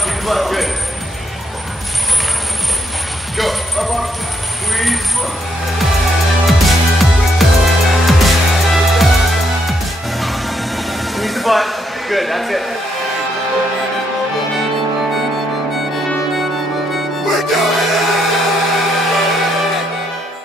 squeeze left, good. Go. Up, on. squeeze. Squeeze the butt. Good, that's it. We're doing it!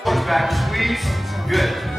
Push Back, squeeze, good.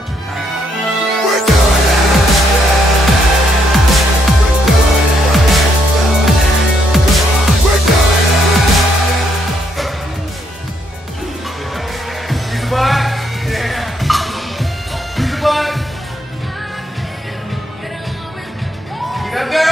Come back.